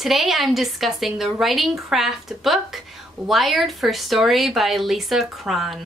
Today I'm discussing the writing craft book, Wired for Story by Lisa Cron.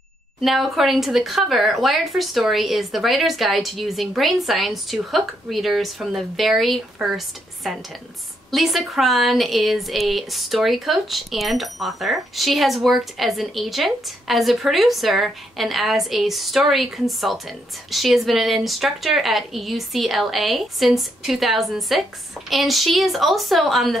Now, according to the cover, Wired for Story is the writer's guide to using brain science to hook readers from the very first sentence. Lisa Cron is a story coach and author. She has worked as an agent, as a producer, and as a story consultant. She has been an instructor at UCLA since 2006, and she is also on the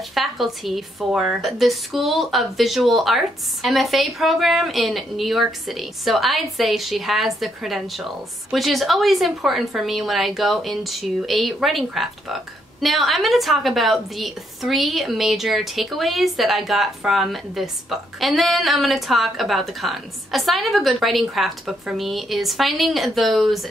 faculty for the School of Visual Arts MFA program in New York City. So I'd say she has the credentials, which is always important for me when I go into a writing craft book. Now I'm going to talk about the three major takeaways that I got from this book. And then I'm going to talk about the cons. A sign of a good writing craft book for me is finding those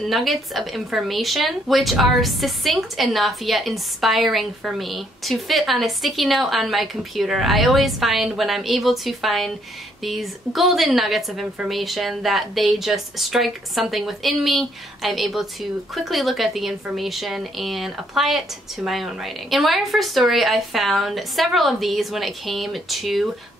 nuggets of information which are succinct enough yet inspiring for me to fit on a sticky note on my computer. I always find when I'm able to find these golden nuggets of information that they just strike something within me. I'm able to quickly look at the information and apply it to my own writing. In Wired for Story, I found several of these when it came to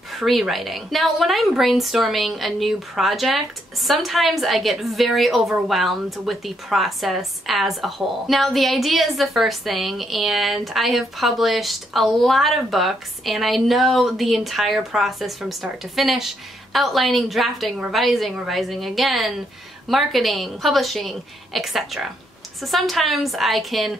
pre-writing. Now, when I'm brainstorming a new project, sometimes I get very overwhelmed with the process as a whole. Now, the idea is the first thing, and I have published a lot of books, and I know the entire process from start to finish, outlining, drafting, revising, revising again, marketing, publishing, etc. So sometimes I can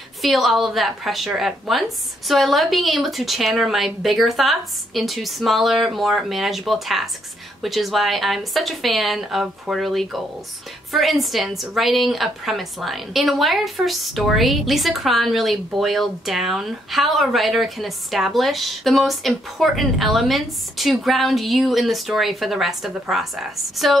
feel all of that pressure at once. So I love being able to channel my bigger thoughts into smaller, more manageable tasks which is why I'm such a fan of quarterly goals. For instance, writing a premise line. In Wired for Story, Lisa Cron really boiled down how a writer can establish the most important elements to ground you in the story for the rest of the process. So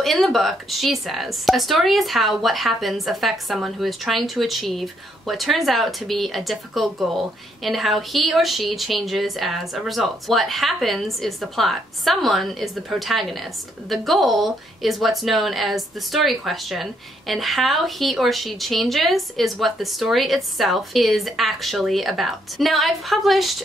in the book, she says, a story is how what happens affects someone who is trying to achieve what turns out to be a difficult goal and how he or she changes as a result. What happens is the plot. Someone is the protagonist the goal is what's known as the story question, and how he or she changes is what the story itself is actually about. Now, I've published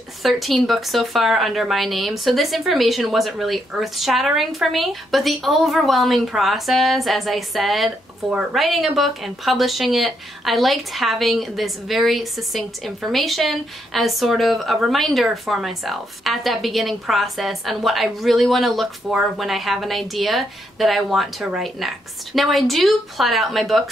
13 books so far under my name, so this information wasn't really earth-shattering for me, but the overwhelming process, as I said, for writing a book and publishing it, I liked having this very succinct information as sort of a reminder for myself at that beginning process and what I really want to look for when I have an idea that I want to write next. Now I do plot out my book,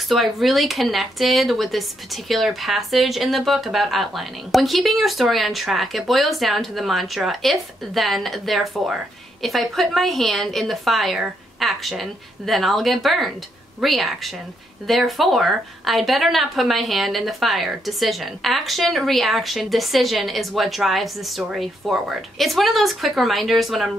so I really connected with this particular passage in the book about outlining. When keeping your story on track, it boils down to the mantra, if, then, therefore. If I put my hand in the fire, action, then I'll get burned reaction. Therefore, I'd better not put my hand in the fire, decision. Action, reaction, decision is what drives the story forward. It's one of those quick reminders when I'm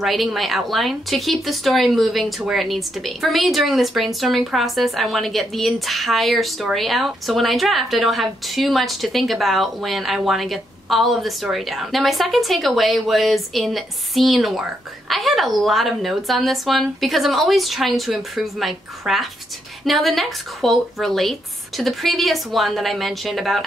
writing my outline to keep the story moving to where it needs to be. For me, during this brainstorming process, I want to get the entire story out. So when I draft, I don't have too much to think about when I want to get all of the story down. Now my second takeaway was in scene work. I had a lot of notes on this one because I'm always trying to improve my craft now the next quote relates to the previous one that I mentioned about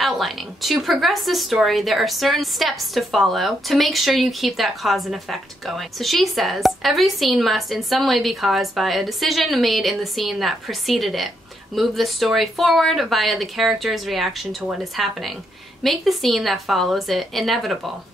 outlining. To progress this story, there are certain steps to follow to make sure you keep that cause and effect going. So she says, every scene must in some way be caused by a decision made in the scene that preceded it. Move the story forward via the character's reaction to what is happening. Make the scene that follows it inevitable.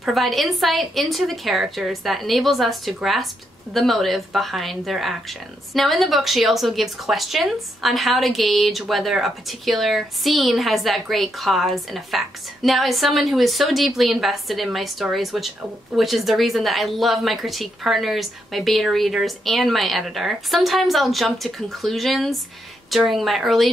Provide insight into the characters that enables us to grasp the motive behind their actions. Now in the book she also gives questions on how to gauge whether a particular scene has that great cause and effect. Now as someone who is so deeply invested in my stories, which which is the reason that I love my critique partners, my beta readers, and my editor, sometimes I'll jump to conclusions during my early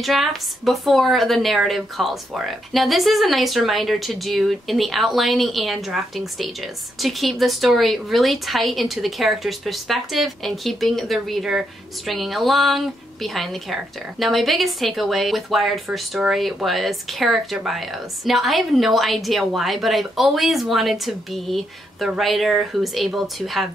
drafts before the narrative calls for it. Now this is a nice reminder to do in the outlining and drafting stages to keep the story really tight into the character's perspective and keeping the reader stringing along, behind the character. Now my biggest takeaway with Wired for Story was character bios. Now I have no idea why, but I've always wanted to be the writer who's able to have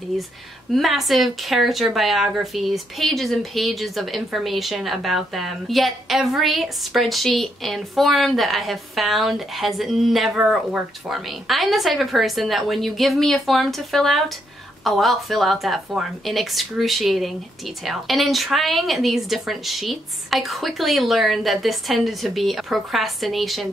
these massive character biographies, pages and pages of information about them. Yet every spreadsheet and form that I have found has never worked for me. I'm the type of person that when you give me a form to fill out, oh, I'll fill out that form in excruciating detail. And in trying these different sheets, I quickly learned that this tended to be a procrastination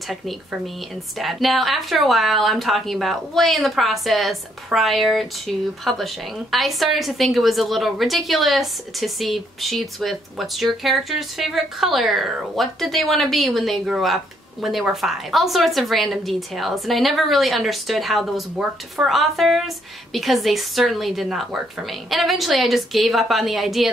technique for me instead. Now, after a while, I'm talking about way in the process prior to publishing, I started to think it was a little ridiculous to see sheets with what's your character's favorite color? What did they want to be when they grew up? When they were five. All sorts of random details, and I never really understood how those worked for authors because they certainly did not work for me. And eventually I just gave up on the idea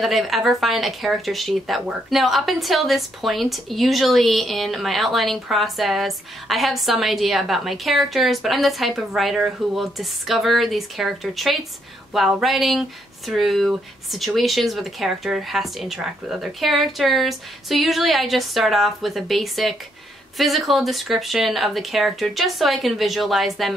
that I've ever find a character sheet that worked. Now up until this point, usually in my outlining process, I have some idea about my characters, but I'm the type of writer who will discover these character traits while writing through situations where the character has to interact with other characters. So usually I just start off with a basic physical description of the character just so I can visualize them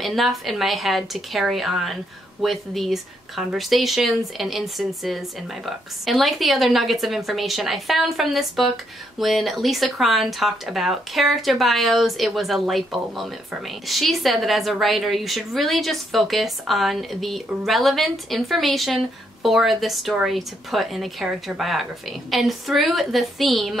enough in my head to carry on with these conversations and instances in my books. And like the other nuggets of information I found from this book, when Lisa Cron talked about character bios, it was a light bulb moment for me. She said that as a writer, you should really just focus on the relevant information for the story to put in a character biography. And through the theme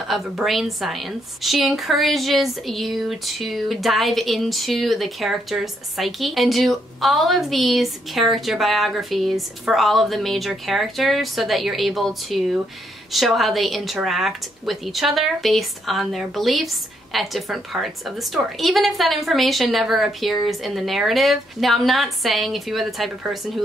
of brain science, she encourages you to dive into the character's psyche and do all of these character biographies for all of the major characters so that you're able to show how they interact with each other based on their beliefs at different parts of the story. Even if that information never appears in the narrative, now I'm not saying if you are the type of person who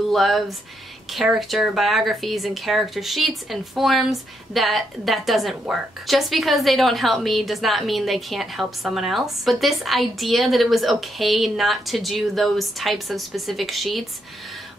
loves character biographies and character sheets and forms that that doesn't work. Just because they don't help me does not mean they can't help someone else. But this idea that it was okay not to do those types of specific sheets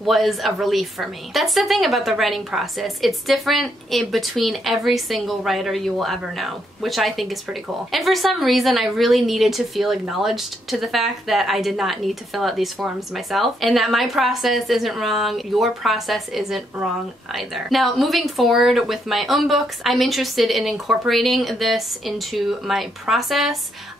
was a relief for me. That's the thing about the writing process. It's different in between every single writer you will ever know, which I think is pretty cool. And for some reason, I really needed to feel acknowledged to the fact that I did not need to fill out these forms myself and that my process isn't wrong, your process isn't wrong either. Now, moving forward with my own books, I'm interested in incorporating this into my process.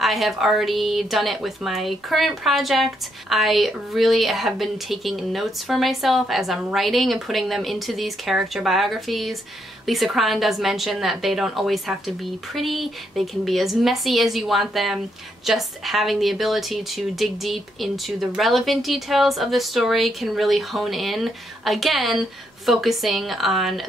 I have already done it with my current project. I really have been taking notes for myself as I'm writing and putting them into these character biographies. Lisa Cron does mention that they don't always have to be pretty, they can be as messy as you want them. Just having the ability to dig deep into the relevant details of the story can really hone in, again, focusing on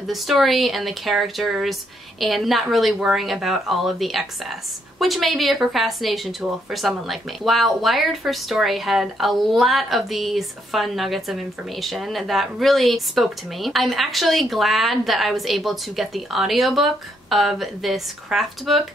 the story and the characters and not really worrying about all of the excess which may be a procrastination tool for someone like me. While Wired for Story had a lot of these fun nuggets of information that really spoke to me, I'm actually glad that I was able to get the audiobook of this craft book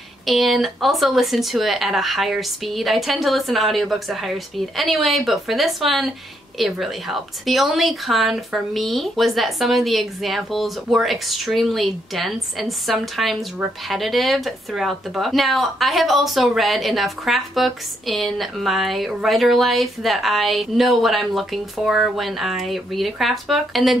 and also listen to it at a higher speed. I tend to listen to audiobooks at higher speed anyway, but for this one, it really helped. The only con for me was that some of the examples were extremely dense and sometimes repetitive throughout the book. Now, I have also read enough craft books in my writer life that I know what I'm looking for when I read a craft book. And the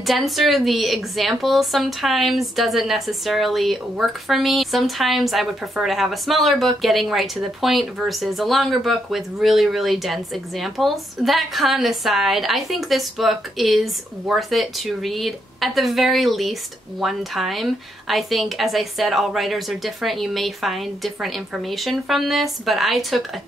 denser the example sometimes doesn't necessarily work for me. Sometimes I would prefer to have a smaller book getting right to the point versus a longer book with really, really dense examples. That con aside, I think this book is worth it to read at the very least one time. I think, as I said, all writers are different. You may find different information from this, but I took a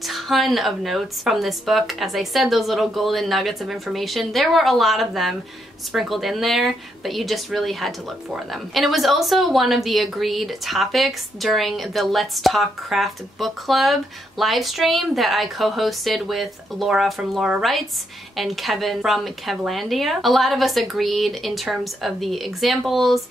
ton of notes from this book. As I said, those little golden nuggets of information, there were a lot of them sprinkled in there, but you just really had to look for them. And it was also one of the agreed topics during the Let's Talk Craft Book Club live stream that I co-hosted with Laura from Laura Writes and Kevin from Kevlandia. A lot of us agreed in terms of the examples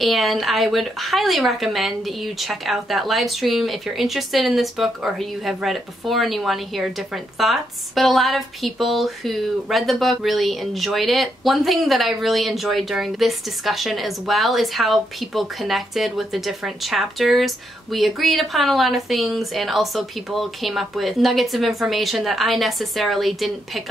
and I would highly recommend you check out that live stream if you're interested in this book or you have read it before and you want to hear different thoughts. But a lot of people who read the book really enjoyed it. One thing that I really enjoyed during this discussion as well is how people connected with the different chapters. We agreed upon a lot of things and also people came up with nuggets of information that I necessarily didn't pick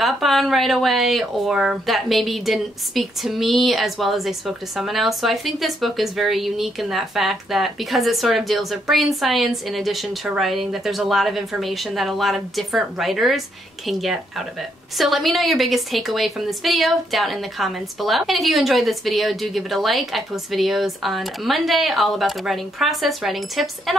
up on right away or that maybe didn't speak to me as well as they spoke to someone else. So I think this book is very unique in that fact that because it sort of deals with brain science in addition to writing that there's a lot of information that a lot of different writers can get out of it. So let me know your biggest takeaway from this video down in the comments below. And if you enjoyed this video, do give it a like. I post videos on Monday all about the writing process, writing tips, and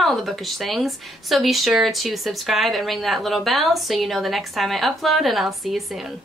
all the bookish things. So be sure to subscribe and ring that little bell so you know the next time I upload, and I'll see you soon.